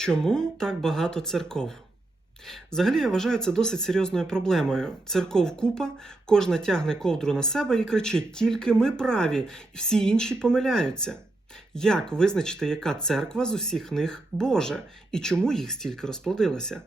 Чому так багато церков? Взагалі, я вважаю це досить серйозною проблемою. Церков купа, кожна тягне ковдру на себе і кричить: тільки ми праві, і всі інші помиляються. Як визначити, яка церква з усіх них Божа і чому їх стільки розплодилося?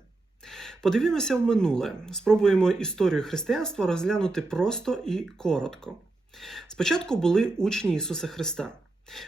Подивімося в минуле. Спробуємо історію християнства розглянути просто і коротко. Спочатку були учні Ісуса Христа.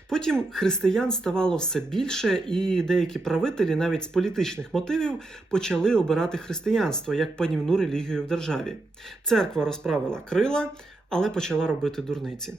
Потім християн ставало все більше, і деякі правителі, навіть з політичних мотивів, почали обирати християнство як панівну релігію в державі. Церква розправила крила, але почала робити дурниці.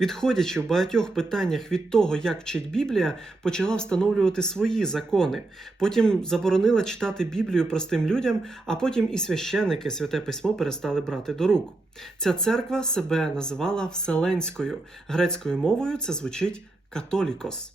Відходячи в багатьох питаннях від того, як вчить Біблія, почала встановлювати свої закони. Потім заборонила читати Біблію простим людям, а потім і священники святе письмо перестали брати до рук. Ця церква себе називала Вселенською. Грецькою мовою це звучить католікос.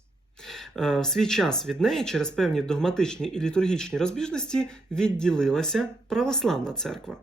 Е, В свій час від неї через певні догматичні і літургічні розбіжності відділилася православна церква.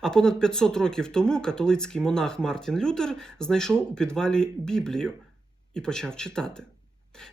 А понад 500 років тому католицький монах Мартін Лютер знайшов у підвалі Біблію і почав читати.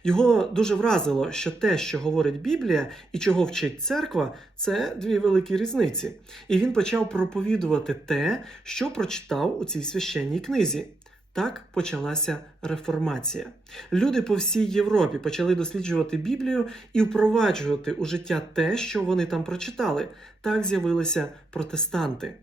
Його дуже вразило, що те, що говорить Біблія і чого вчить церква, це дві великі різниці. І він почав проповідувати те, що прочитав у цій священній книзі. Так почалася реформація. Люди по всій Європі почали досліджувати Біблію і впроваджувати у життя те, що вони там прочитали. Так з'явилися протестанти.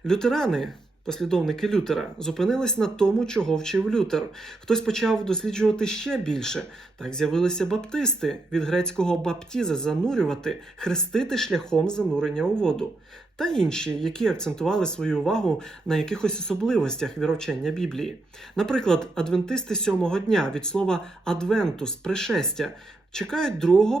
Лютерани, послідовники Лютера, зупинились на тому, чого вчив Лютер. Хтось почав досліджувати ще більше. Так з'явилися баптисти від грецького баптізе занурювати, хрестити шляхом занурення у воду. Та інші, які акцентували свою увагу на якихось особливостях віровчення Біблії. Наприклад, адвентисти сьомого дня від слова адвентус пришестя чекають другого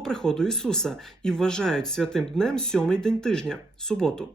приходу Ісуса і вважають святим днем сьомий день тижня суботу.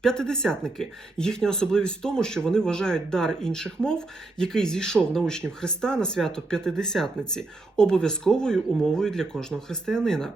П'ятидесятники. Їхня особливість в тому, що вони вважають дар інших мов, який зійшов на учнів Христа на свято П'ятидесятниці, обов'язковою умовою для кожного християнина.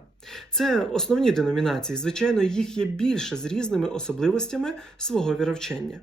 Це основні деномінації. Звичайно, їх є більше з різними особливостями свого віровчення.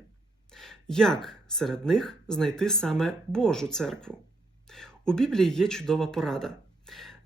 Як серед них знайти саме Божу церкву? У Біблії є чудова порада.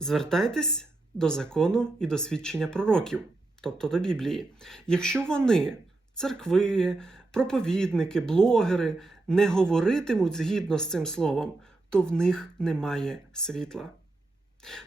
Звертайтесь до закону і до свідчення пророків, тобто до Біблії. Якщо вони церкви, проповідники, блогери не говоритимуть згідно з цим словом, то в них немає світла.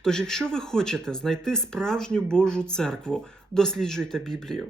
Тож, якщо ви хочете знайти справжню Божу церкву, досліджуйте Біблію.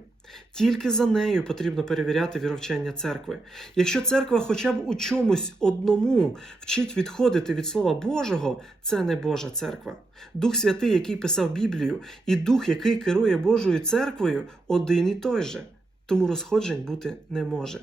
Тільки за нею потрібно перевіряти віровчення церкви. Якщо церква хоча б у чомусь одному вчить відходити від Слова Божого, це не Божа церква. Дух Святий, який писав Біблію, і Дух, який керує Божою церквою, один і той же тому розходжень бути не може.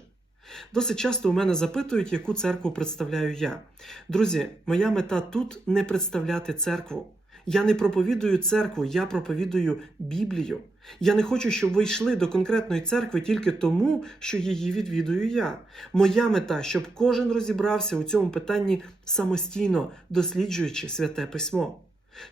Досить часто у мене запитують, яку церкву представляю я. Друзі, моя мета тут не представляти церкву. Я не проповідую церкву, я проповідую Біблію. Я не хочу, щоб ви йшли до конкретної церкви тільки тому, що її відвідую я. Моя мета, щоб кожен розібрався у цьому питанні самостійно, досліджуючи святе письмо.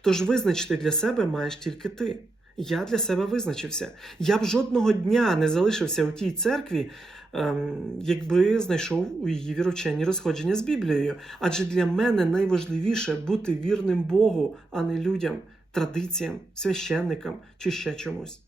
Тож визначити для себе маєш тільки ти. Я для себе визначився. Я б жодного дня не залишився у тій церкві, ем, якби знайшов у її вірученні розходження з Біблією. Адже для мене найважливіше бути вірним Богу, а не людям, традиціям, священникам чи ще чомусь.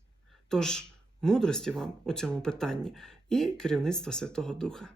Тож, мудрості вам у цьому питанні і керівництва Святого Духа.